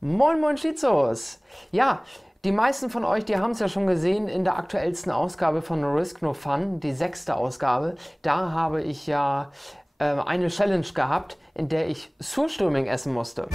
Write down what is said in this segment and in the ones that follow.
Moin Moin Schizos! Ja, die meisten von euch, die haben es ja schon gesehen in der aktuellsten Ausgabe von No Risk No Fun, die sechste Ausgabe. Da habe ich ja äh, eine Challenge gehabt, in der ich Surströmming essen musste. Und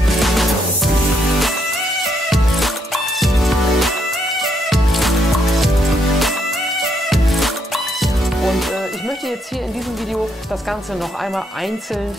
äh, ich möchte jetzt hier in diesem Video das Ganze noch einmal einzeln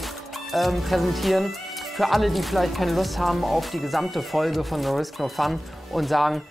ähm, präsentieren für alle, die vielleicht keine Lust haben auf die gesamte Folge von No Risk No Fun und sagen,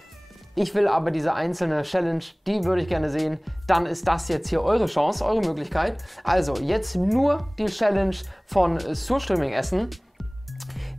ich will aber diese einzelne Challenge, die würde ich gerne sehen, dann ist das jetzt hier eure Chance, eure Möglichkeit. Also jetzt nur die Challenge von Surströmming essen.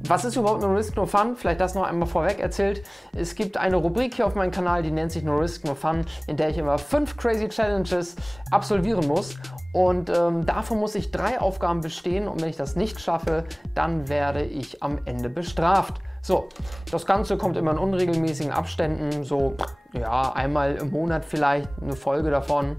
Was ist überhaupt No Risk No Fun? Vielleicht das noch einmal vorweg erzählt. Es gibt eine Rubrik hier auf meinem Kanal, die nennt sich No Risk No Fun, in der ich immer fünf Crazy Challenges absolvieren muss. Und ähm, davon muss ich drei Aufgaben bestehen und wenn ich das nicht schaffe, dann werde ich am Ende bestraft. So, das Ganze kommt immer in unregelmäßigen Abständen, so ja, einmal im Monat vielleicht eine Folge davon.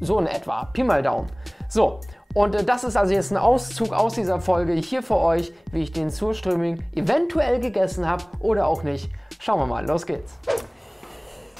So in etwa, Pi mal Daumen. So, und äh, das ist also jetzt ein Auszug aus dieser Folge hier für euch, wie ich den Surströmming eventuell gegessen habe oder auch nicht. Schauen wir mal, los geht's.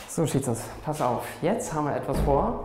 So, Schizus, pass auf. Jetzt haben wir etwas vor.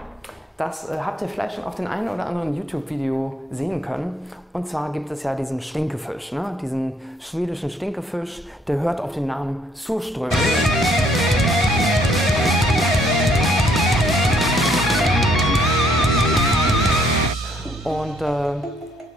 Das äh, habt ihr vielleicht schon auf den einen oder anderen YouTube-Video sehen können. Und zwar gibt es ja diesen Stinkefisch, ne? diesen schwedischen Stinkefisch, der hört auf den Namen Surströmming.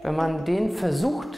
Wenn man den versucht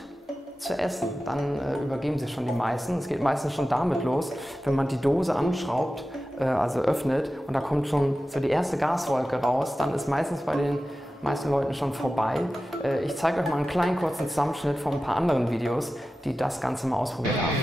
zu essen, dann äh, übergeben sich schon die meisten. Es geht meistens schon damit los, wenn man die Dose anschraubt, äh, also öffnet und da kommt schon so die erste Gaswolke raus, dann ist meistens bei den meisten Leuten schon vorbei. Äh, ich zeige euch mal einen kleinen kurzen Zusammenschnitt von ein paar anderen Videos, die das Ganze mal ausprobiert haben.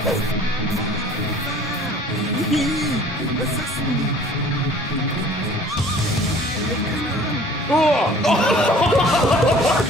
Oh!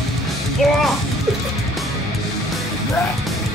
Oh! oh! Oh!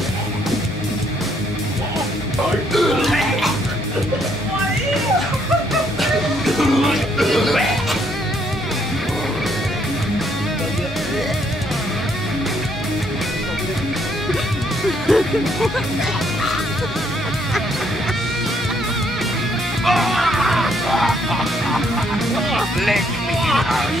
Mich im Arsch.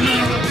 Oh,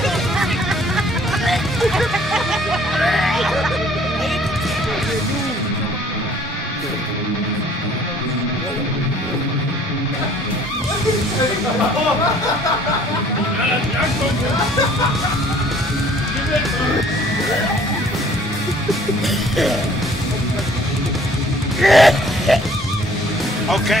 Okay.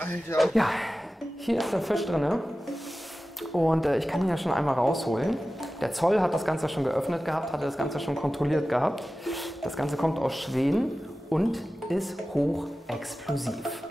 Alter. Ja, hier ist der Fisch drin. Und äh, ich kann ihn ja schon einmal rausholen. Der Zoll hat das Ganze schon geöffnet gehabt, hatte das Ganze schon kontrolliert gehabt. Das Ganze kommt aus Schweden und ist hochexplosiv.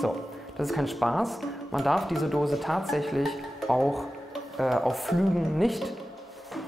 So, das ist kein Spaß. Man darf diese Dose tatsächlich auch äh, auf Flügen nicht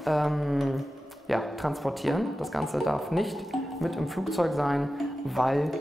ähm, ja, transportieren. Das Ganze darf nicht mit im Flugzeug sein, weil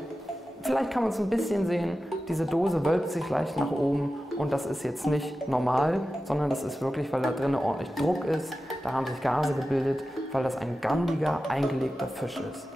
vielleicht kann man es ein bisschen sehen, diese Dose wölbt sich leicht nach oben und das ist jetzt nicht normal, sondern das ist wirklich, weil da drinnen ordentlich Druck ist. Da haben sich Gase gebildet, weil das ein gandiger, eingelegter Fisch ist.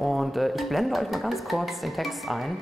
Und äh, ich blende euch mal ganz kurz den Text ein,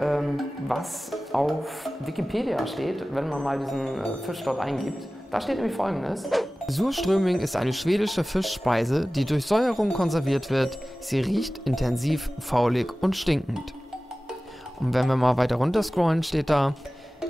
ähm, was auf Wikipedia steht, wenn man mal diesen äh, Fisch dort eingibt. Da steht nämlich folgendes. Surströmming ist eine schwedische Fischspeise, die durch Säuerung konserviert wird. Sie riecht intensiv, faulig und stinkend. Und wenn wir mal weiter runter scrollen, steht da,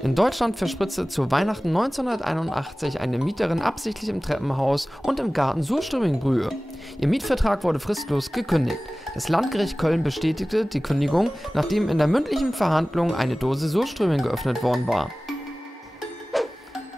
in Deutschland verspritzte zu Weihnachten 1981 eine Mieterin absichtlich im Treppenhaus und im Garten Surströmmingbrühe. Ihr Mietvertrag wurde fristlos gekündigt. Das Landgericht Köln bestätigte die Kündigung, nachdem in der mündlichen Verhandlung eine Dose Surströmming geöffnet worden war.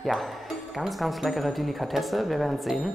Ja, ganz, ganz leckere Delikatesse. Wir werden es sehen.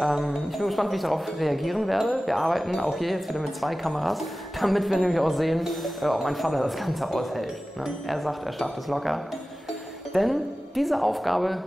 Ähm, ich bin gespannt, wie ich darauf reagieren werde. Wir arbeiten auch hier jetzt wieder mit zwei Kameras, damit wir nämlich auch sehen, äh, ob mein Vater das Ganze aushält. Ne? Er sagt, er schafft es locker. Denn diese Aufgabe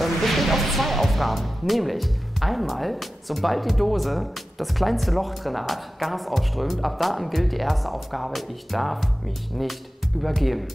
ähm, besteht aus zwei Aufgaben. Nämlich einmal, sobald die Dose das kleinste Loch drin hat, Gas ausströmt, ab da an gilt die erste Aufgabe, ich darf mich nicht übergeben.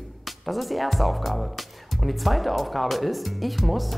Das ist die erste Aufgabe. Und die zweite Aufgabe ist, ich muss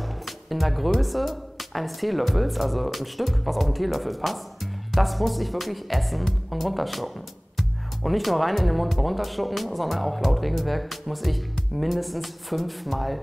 in der Größe eines Teelöffels, also ein Stück, was auf einen Teelöffel passt, das muss ich wirklich essen und runterschlucken. Und nicht nur rein in den Mund runterschlucken, sondern auch laut Regelwerk muss ich mindestens fünfmal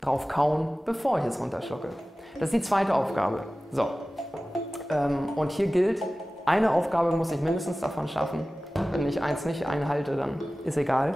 drauf kauen, bevor ich es runterschlucke. Das ist die zweite Aufgabe. So. Ähm, und hier gilt, eine Aufgabe muss ich mindestens davon schaffen. Wenn ich eins nicht einhalte, dann ist egal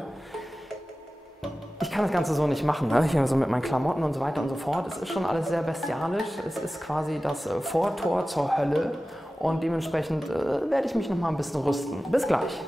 ich kann das Ganze so nicht machen, ne? hier so mit meinen Klamotten und so weiter und so fort. Es ist schon alles sehr bestialisch. Es ist quasi das äh, Vortor zur Hölle und dementsprechend äh, werde ich mich noch mal ein bisschen rüsten. Bis gleich.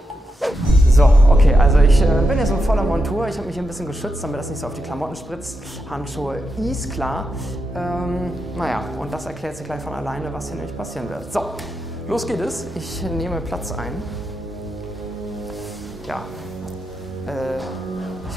So, okay, also ich äh, bin jetzt in voller Montur. Ich habe mich hier ein bisschen geschützt, damit das nicht so auf die Klamotten spritzt. Handschuhe ist klar. Ähm, naja, und das erklärt sich gleich von alleine, was hier nämlich passieren wird. So, los geht es. Ich nehme Platz ein. Ja,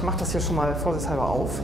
ich mache das hier schon mal vorsichtshalber auf,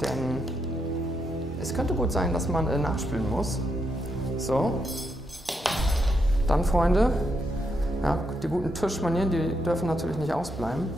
denn es könnte gut sein, dass man äh, nachspülen muss. So, dann Freunde, ja, die guten Tischmanieren, die dürfen natürlich nicht ausbleiben.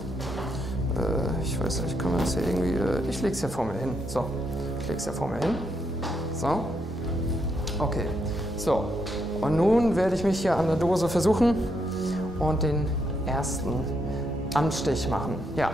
Äh, ich weiß nicht, können wir das hier irgendwie, äh, ich lege es hier vor mir hin. So, ich lege es hier vor mir hin. So, okay, so. Und nun werde ich mich hier an der Dose versuchen und den ersten Anstich machen. Ja,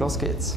Los geht's.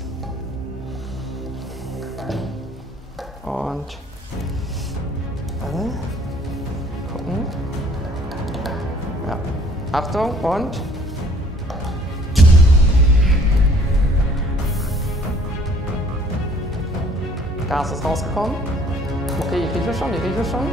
Und alle gucken. Ja. Achtung und Gas ist rausgekommen. Okay, ich rieche schon, ich rieche schon.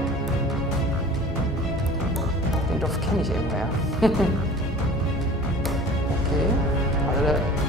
Den Duft kenne ich irgendwoher. okay. Also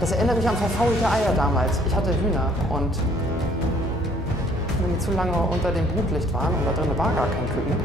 das erinnert mich an verfaulte Eier damals. Ich hatte Hühner und wenn die zu lange unter dem Brutlicht waren und da drin war gar kein Küken,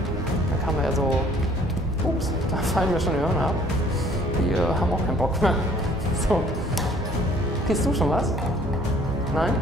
dann kam er so, ups, da fallen mir schon die Hörner ab. Die äh, haben auch keinen Bock mehr. So. Riechst du schon was? Nein?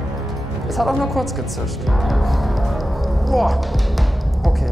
Es hat auch nur kurz gezischt. Boah. Okay.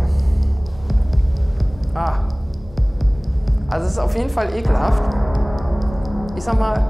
Ah. Also es ist auf jeden Fall ekelhaft. Ich sag mal,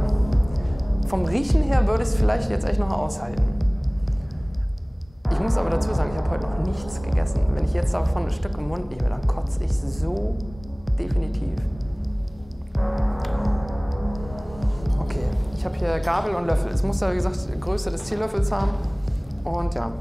vom Riechen her würde ich es vielleicht jetzt echt noch aushalten. Ich muss aber dazu sagen, ich habe heute noch nichts gegessen. Wenn ich jetzt davon ein Stück im Mund nehme, dann kotze ich so definitiv. Okay, ich habe hier Gabel und Löffel. Es muss ja, wie gesagt, die Größe des Teelöffels haben. Und ja,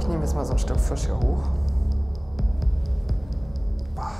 ich nehme jetzt mal so ein Stück Fisch hier hoch. Boah,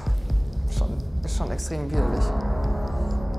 schon, ist schon extrem widerlich.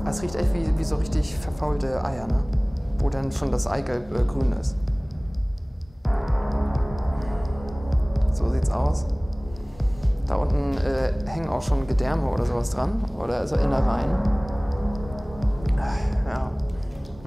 Es riecht echt wie, wie so richtig verfaulte Eier, ne? wo dann schon das Eigelb äh, grün ist. So sieht's aus. Da unten äh, hängen auch schon Gedärme oder sowas dran oder so Innereien. Ja,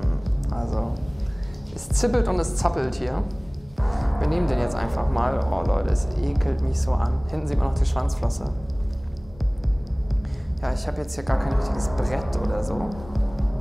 hm. also es zippelt und es zappelt hier. Wir nehmen den jetzt einfach mal. Oh Leute, es ekelt mich so an. Hinten sieht man noch die Schwanzflosse. Ja, ich habe jetzt hier gar kein richtiges Brett oder so.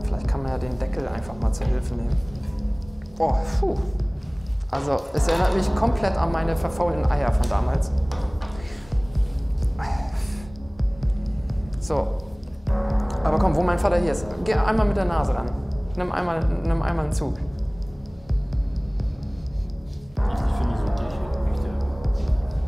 Vielleicht kann man ja den Deckel einfach mal zur Hilfe nehmen. Oh, puh. Also, es erinnert mich komplett an meine verfaulten Eier von damals. So. Aber komm, wo mein Vater hier ist, geh einmal mit der Nase ran. Nimm einmal, nimm einmal einen Zug. Ich finde so dich,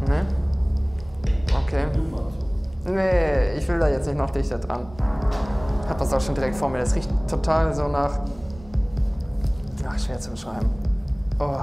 Ne? Okay. Nee, ich will da jetzt nicht noch dichter dran. Ich hab das auch schon direkt vor mir. Das riecht total so nach. Ach, schwer zu beschreiben. Oh.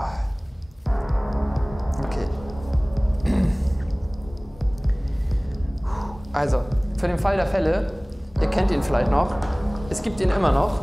Okay. Also, für den Fall der Fälle, ihr kennt ihn vielleicht noch, es gibt ihn immer noch.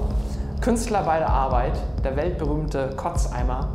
Künstler bei der Arbeit, der weltberühmte Kotzeimer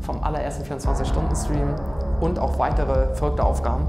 vom allerersten 24-Stunden-Stream und auch weitere verrückte Aufgaben.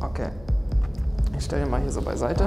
Okay. Ich stelle ihn mal hier so beiseite.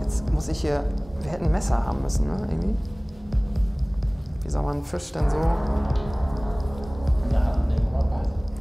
Jetzt muss ich hier. Wir hätten ein Messer haben müssen, ne? Irgendwie. Wie soll man einen Fisch denn so.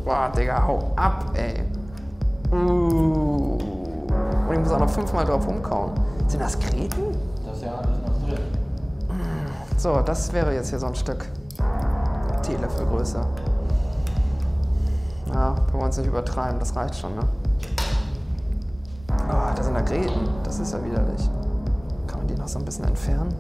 Boah, Digga, hau ab, ey. Uh. Und ich muss auch noch fünfmal drauf umkauen. Sind das Kreten? Das ist ja alles noch drin. So, das wäre jetzt hier so ein Stück Teelöffelgröße. Ja, wir wollen es nicht übertreiben, das reicht schon, ne? Oh, da sind da Gräten, das ist ja widerlich. Kann man die noch so ein bisschen entfernen?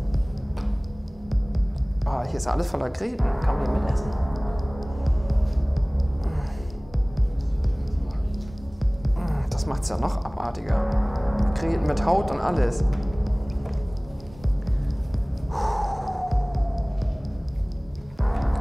Oh, hier ist ja alles voller Gräten, kann man die mitessen? Mm, Das macht es ja noch abartiger. Gräten mit Haut und alles.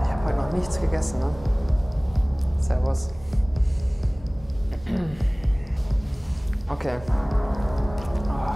Ich habe heute noch nichts gegessen, ne? Servus. Okay. Ah.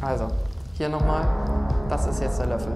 Also, hier nochmal. Das ist jetzt der Löffel.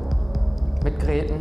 Mit Gräten.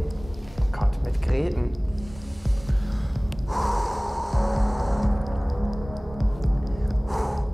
Oh Gott, mit Gräten.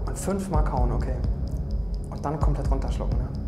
Und fünfmal kauen, okay. Und dann komplett runterschlucken, ne?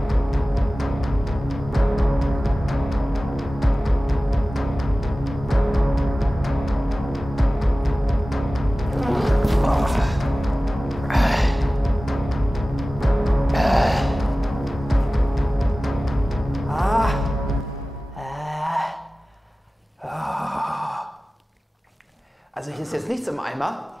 Nichts im Eimer,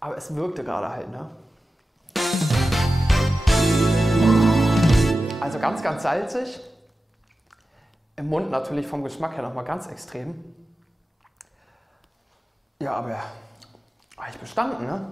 aber es wirkte gerade halt, ne? Also ganz, ganz salzig. Im Mund natürlich vom Geschmack her nochmal ganz extrem. Ja, aber eigentlich bestanden, ne?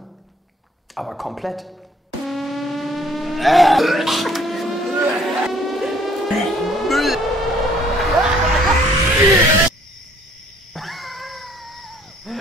Aber komplett.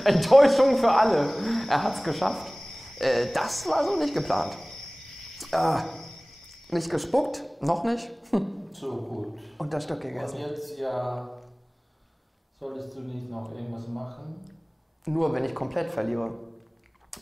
Enttäuschung für alle. Er hat's geschafft. Äh, das war so nicht geplant. Ah, nicht gespuckt, noch nicht. So gut. Und das Stück Und gegessen. jetzt ja. Solltest du nicht noch irgendwas machen? Nur wenn ich komplett verliere.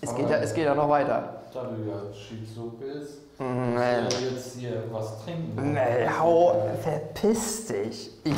Es Aber- geht, ja, es geht ja noch weiter. Da du ja Shih-Tzu bist, Nee, ja jetzt hier was trinken. nee hau, verpiss dich. Ich,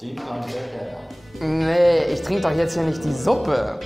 Den kleinen Becher. nee, ich trinke doch jetzt hier nicht die Suppe.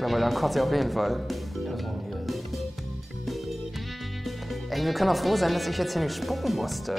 Ja, weil dann kotze ich auf jeden Fall. Ey, wir können auch froh sein, dass ich jetzt hier nicht spucken musste.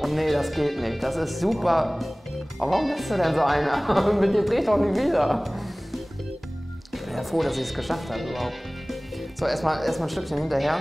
Oh nee, das geht nicht. Das ist super. Aber warum bist du denn so einer? Mit dir dreht doch nie wieder. Ich bin ja froh, dass ich es geschafft habe überhaupt. So, erstmal erst ein Stückchen hinterher.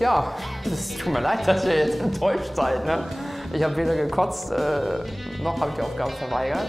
Ja, es tut mir leid, dass ihr jetzt enttäuscht seid. Ne? Ich habe weder gekotzt, äh, noch habe ich die Aufgabe verweigert.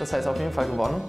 Das heißt auf jeden Fall gewonnen.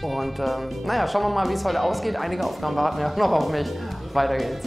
Und ähm, naja, schauen wir mal, wie es heute ausgeht. Einige Aufgaben warten ja noch auf mich. Weiter geht's.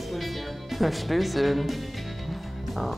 Stößchen. Ja.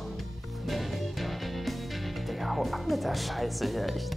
Digga, hau ab mit der Scheiße hier. Ich,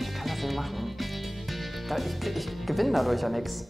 ich kann das nicht machen. Da, ich, ich gewinne dadurch ja nichts.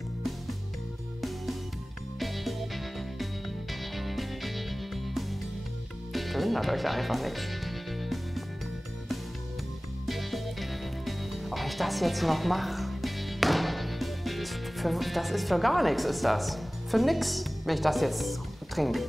Ändert euch ja einfach nichts. Ob ich das jetzt noch mache? Das ist für gar nichts, ist das. Für nix, wenn ich das jetzt trinke.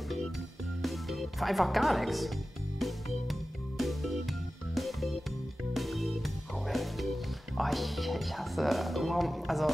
Für einfach gar nichts. Oh, ich, ich hasse. Also,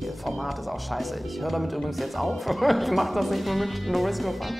das Format ist auch scheiße. Ich höre damit übrigens jetzt auf. ich mache das nicht mehr mit No Risk No Fun.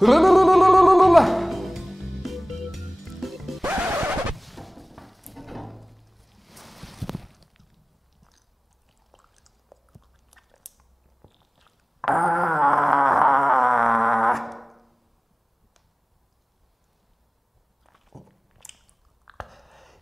Ich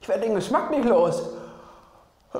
werde den Geschmack nicht los. Die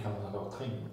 kann man aber auch trinken.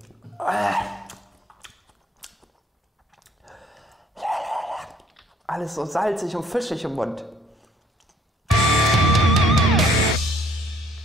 Alles so salzig und fischig im Mund.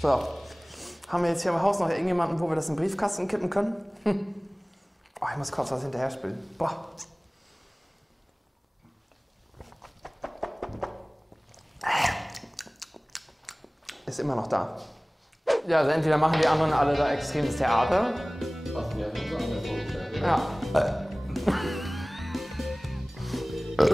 So. Haben wir jetzt hier im Haus noch irgendjemanden, wo wir das in den Briefkasten kippen können? Hm. Oh, ich muss kurz was hinterher spielen. Boah. Ist immer noch da. Ja, also entweder machen die anderen alle da extremes Theater. Was wir uns anders vorgestellt. Ja.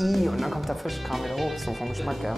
I, und dann kommt der Fischkram wieder hoch, so vom Geschmack her.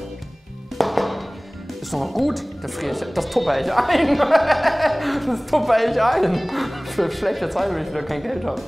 Ist doch noch gut, das, friere ich, das tupper ich ein. das tupper ich ein. Für schlechte Zeit, wenn ich wieder kein Geld habe.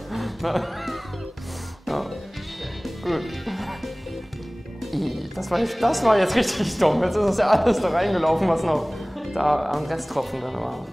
Ne? Ja. Gut. Das, war jetzt, das war jetzt richtig dumm. Jetzt ist das ja alles da reingelaufen, was noch da am Resttropfen drin war.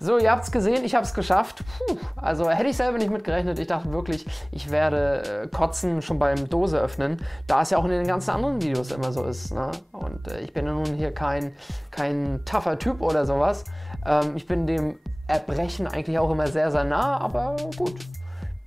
So, ihr habt es gesehen, ich habe es geschafft. Puh, also hätte ich selber nicht mitgerechnet. Ich dachte wirklich, ich werde äh, kotzen schon beim Dose öffnen, da es ja auch in den ganzen anderen Videos immer so ist. Ne? Und äh, ich bin ja nun hier kein, kein tougher Typ oder sowas. Ähm, ich bin dem Erbrechen eigentlich auch immer sehr, sehr nah, aber gut.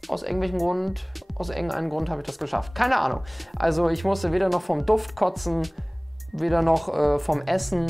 Aus irgendwelchem Grund, aus irgendeinem Grund habe ich das geschafft. Keine Ahnung. Also ich musste weder noch vom Duft kotzen, weder noch äh, vom Essen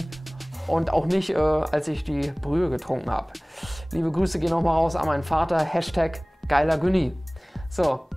und auch nicht, äh, als ich die Brühe getrunken habe. Liebe Grüße gehen nochmal raus an meinen Vater. Hashtag geiler Günni. So.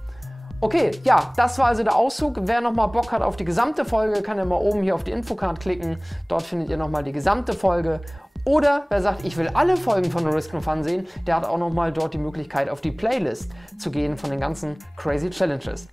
Okay, ja, das war also der Auszug. Wer nochmal Bock hat auf die gesamte Folge, kann ja mal oben hier auf die Infocard klicken. Dort findet ihr nochmal die gesamte Folge. Oder wer sagt, ich will alle Folgen von No Risk No Fun sehen, der hat auch nochmal dort die Möglichkeit, auf die Playlist zu gehen von den ganzen Crazy Challenges.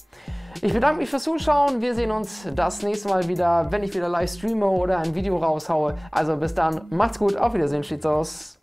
Ich bedanke mich fürs Zuschauen. Wir sehen uns das nächste Mal wieder, wenn ich wieder live streame oder ein Video raushaue. Also bis dann, macht's gut, auf Wiedersehen, aus.